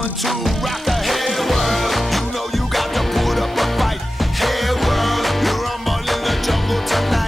one, two, rock a hey world. You know you got to put up a fight. Hey world, you're rumble in the jungle tonight.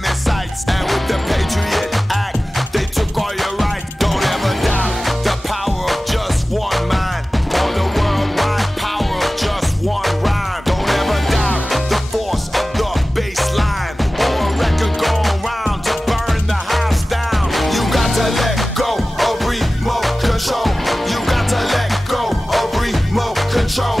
control.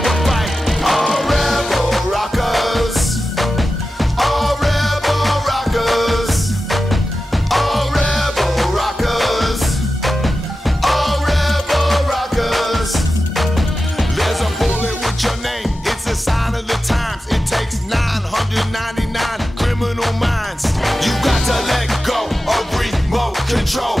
control.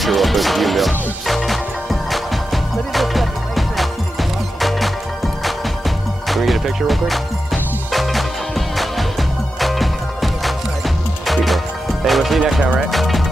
picture of this. Can we get a picture real quick? Hey, we'll see you next time, right?